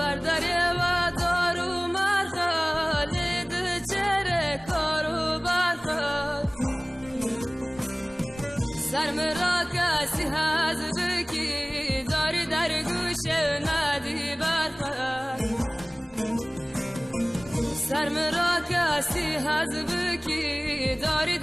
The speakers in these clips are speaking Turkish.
Bardareva doğru maza Ledi çere koru baza Sarmıraka sihazı ki nadi baza Sarmıraka sihazı ki Zori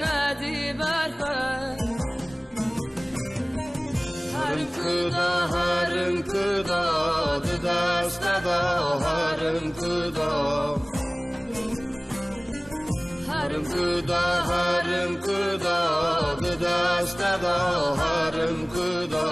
nadi baza harın kıda harın kıda dıdaşta da harın kıda harın kıda harın kıda dıdaşta da harın kıda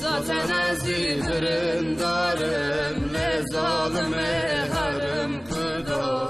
Zaten ezdi hırım darım ne zalime harım kıda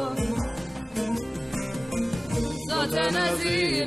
Zaten ezdi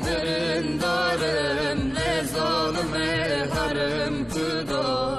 yarım tıda